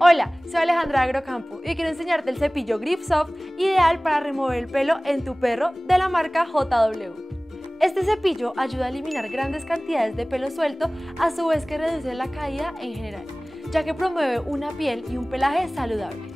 Hola, soy Alejandra Agrocampo y quiero enseñarte el cepillo Grip Soft ideal para remover el pelo en tu perro de la marca JW. Este cepillo ayuda a eliminar grandes cantidades de pelo suelto, a su vez que reduce la caída en general, ya que promueve una piel y un pelaje saludable.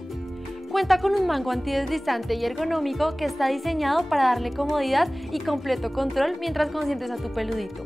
Cuenta con un mango antideslizante y ergonómico que está diseñado para darle comodidad y completo control mientras consientes a tu peludito.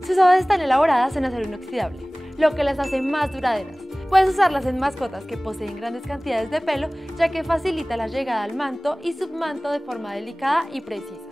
Sus hojas están elaboradas en acero inoxidable, lo que las hace más duraderas Puedes usarlas en mascotas que poseen grandes cantidades de pelo, ya que facilita la llegada al manto y submanto de forma delicada y precisa.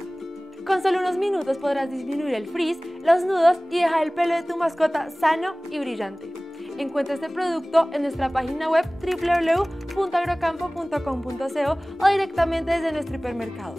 Con solo unos minutos podrás disminuir el frizz, los nudos y dejar el pelo de tu mascota sano y brillante. Encuentra este producto en nuestra página web www.agrocampo.com.co o directamente desde nuestro hipermercado.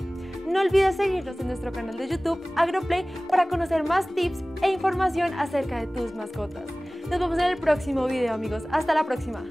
No olvides seguirnos en nuestro canal de YouTube AgroPlay para conocer más tips e información acerca de tus mascotas. Nos vemos en el próximo video amigos. Hasta la próxima.